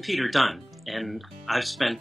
Peter Dunne, and I've spent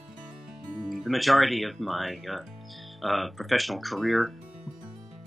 the majority of my uh, uh, professional career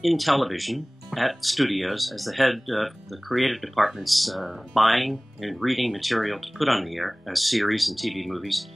in television at studios as the head of the creative department's uh, buying and reading material to put on the air as series and TV movies,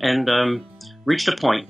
and um, reached a point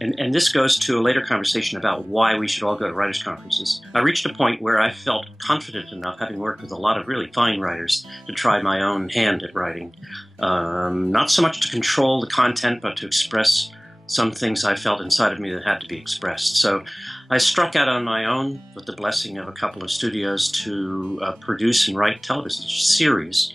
and, and this goes to a later conversation about why we should all go to writers' conferences. I reached a point where I felt confident enough, having worked with a lot of really fine writers, to try my own hand at writing. Um, not so much to control the content, but to express some things I felt inside of me that had to be expressed. So I struck out on my own with the blessing of a couple of studios to uh, produce and write television series.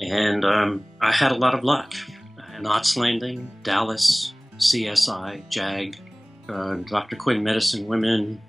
And um, I had a lot of luck. Knots Landing, Dallas, CSI, JAG, uh, Dr. Quinn Medicine Women.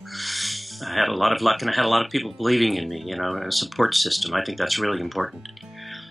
I had a lot of luck and I had a lot of people believing in me, you know, a support system. I think that's really important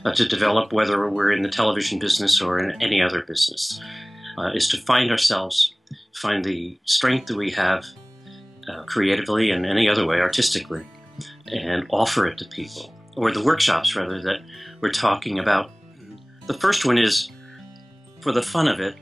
uh, to develop, whether we're in the television business or in any other business, uh, is to find ourselves, find the strength that we have uh, creatively and any other way, artistically, and offer it to people. Or the workshops, rather, that we're talking about. The first one is for the fun of it,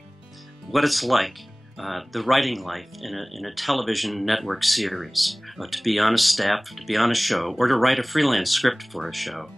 what it's like, uh, the writing life in a, in a television network series, uh, to be on a staff, to be on a show, or to write a freelance script for a show.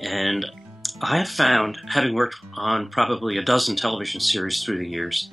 And I have found, having worked on probably a dozen television series through the years,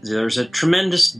there's a tremendous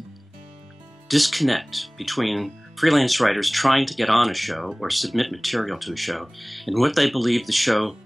disconnect between freelance writers trying to get on a show or submit material to a show and what they believe the show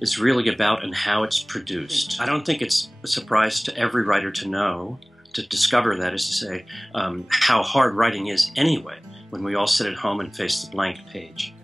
is really about and how it's produced. I don't think it's a surprise to every writer to know, to discover that is to say, um, how hard writing is anyway, when we all sit at home and face the blank page.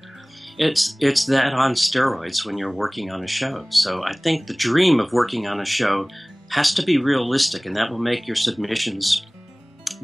It's, it's that on steroids when you're working on a show. So I think the dream of working on a show has to be realistic, and that will make your submissions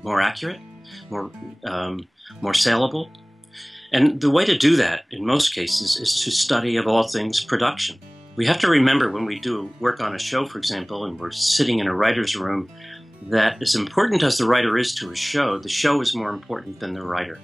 more accurate, more, um, more saleable. And the way to do that, in most cases, is to study, of all things, production. We have to remember when we do work on a show, for example, and we're sitting in a writer's room, that as important as the writer is to a show, the show is more important than the writer.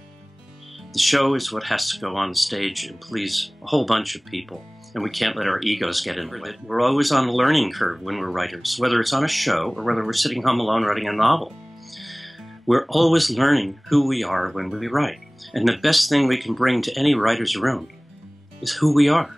The show is what has to go on the stage and please a whole bunch of people, and we can't let our egos get in the way. We're always on a learning curve when we're writers, whether it's on a show or whether we're sitting home alone writing a novel. We're always learning who we are when we write. And the best thing we can bring to any writer's room is who we are.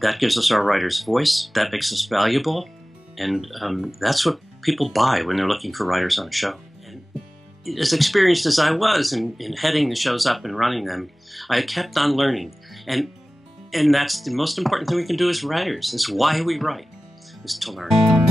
That gives us our writer's voice. That makes us valuable. And um, that's what people buy when they're looking for writers on a show. And as experienced as I was in, in heading the shows up and running them, I kept on learning. And, and that's the most important thing we can do as writers, is why we write, is to learn.